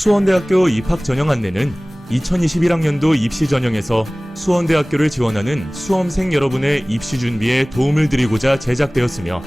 수원대학교 입학 전형 안내는 2021학년도 입시 전형에서 수원대학교를 지원하는 수험생 여러분의 입시 준비에 도움을 드리고자 제작되었으며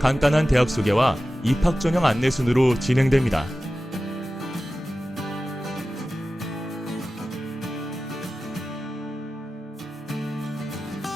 간단한 대학 소개와 입학 전형 안내 순으로 진행됩니다.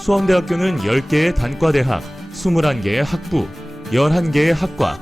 수원대학교는 10개의 단과대학, 21개의 학부, 11개의 학과,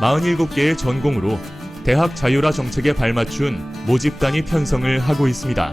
47개의 전공으로 대학 자율화 정책에 발맞춘 모집단위 편성을 하고 있습니다.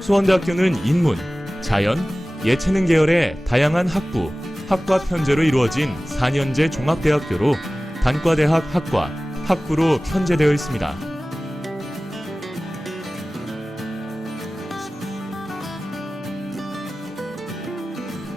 수원대학교는 인문, 자연, 예체능 계열의 다양한 학부, 학과 편제로 이루어진 4년제 종합대학교로 단과대학 학과, 학부로 편제되어 있습니다.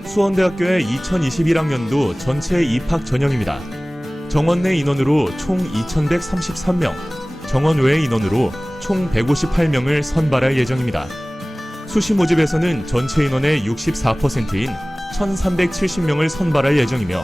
수원대학교의 2021학년도 전체 입학 전형입니다. 정원 내 인원으로 총 2,133명, 정원 외 인원으로 총 158명을 선발할 예정입니다. 수시 모집에서는 전체 인원의 64%인 1,370명을 선발할 예정이며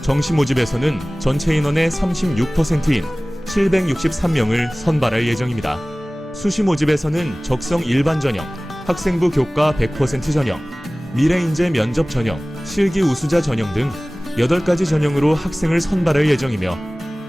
정시 모집에서는 전체 인원의 36%인 763명을 선발할 예정입니다. 수시 모집에서는 적성 일반 전형, 학생부 교과 100% 전형, 미래인재 면접 전형, 실기 우수자 전형 등 8가지 전형으로 학생을 선발할 예정이며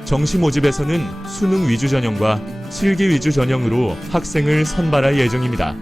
정시 모집에서는 수능 위주 전형과 실기 위주 전형으로 학생을 선발할 예정입니다.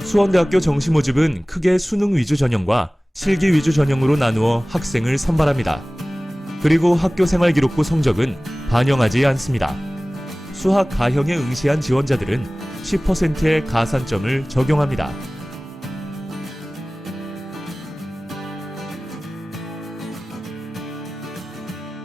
수원대학교 정시 모집은 크게 수능 위주 전형과 실기 위주 전형으로 나누어 학생을 선발합니다. 그리고 학교 생활 기록부 성적은 반영하지 않습니다. 수학 가형에 응시한 지원자들은 10%의 가산점을 적용합니다.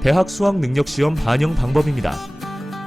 대학 수학 능력 시험 반영 방법입니다.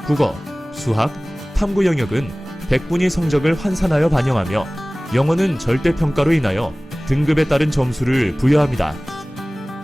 국어, 수학, 탐구 영역은 100분위 성적을 환산하여 반영하며 영어는 절대 평가로 인하여 등급에 따른 점수를 부여합니다.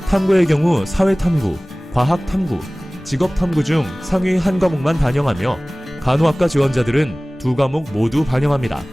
탐구의 경우 사회 탐구, 과학 탐구, 직업 탐구 중 상위 한 과목만 반영하며 간호학과 지원자들은 두 과목 모두 반영합니다.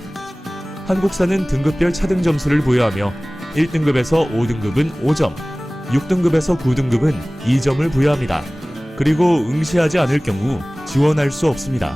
한국사는 등급별 차등 점수를 부여하며 1등급에서 5등급은 5점, 6등급에서 9등급은 2점을 부여합니다. 그리고 응시하지 않을 경우 지원할 수 없습니다.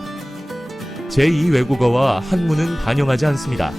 제2 외국어와 한문은 반영하지 않습니다.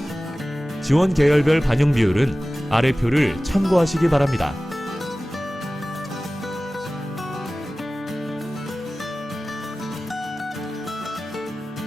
지원 계열별 반영 비율은 아래 표를 참고하시기 바랍니다.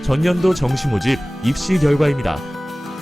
전년도 정시 모집 입시 결과입니다.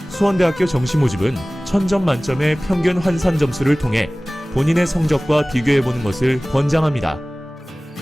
수원대학교 정시 모집은 1000점 만점의 평균 환산 점수를 통해 본인의 성적과 비교해 보는 것을 권장합니다.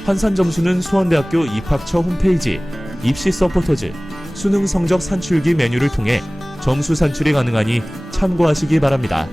환산 점수는 수원대학교 입학처 홈페이지 입시 서포터즈 수능 성적 산출기 메뉴를 통해 점수 산출이 가능하니 참고하시기 바랍니다.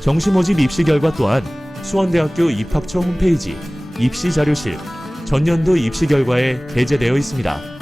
정시 모집 입시 결과 또한 수원대학교 입학처 홈페이지 입시 자료실 전년도 입시 결과에 게재되어 있습니다.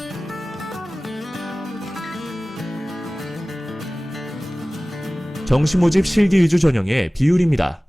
정시 모집 실기 위주 전형의 비율입니다.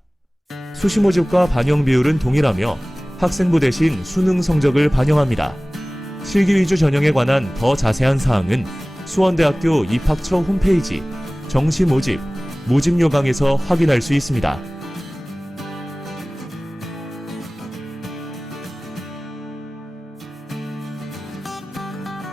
수시 모집과 반영 비율은 동일하며 학생부 대신 수능 성적을 반영합니다. 실기 위주 전형에 관한 더 자세한 사항은 수원대학교 입학처 홈페이지 정시 모집 모집 요강에서 확인할 수 있습니다.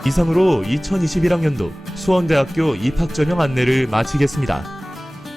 이상으로 2021학년도 수원대학교 입학 전형 안내를 마치겠습니다.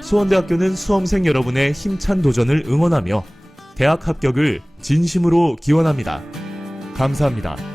수원대학교는 수험생 여러분의 힘찬 도전을 응원하며 대학 합격을 진심으로 기원합니다. 감사합니다.